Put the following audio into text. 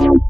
you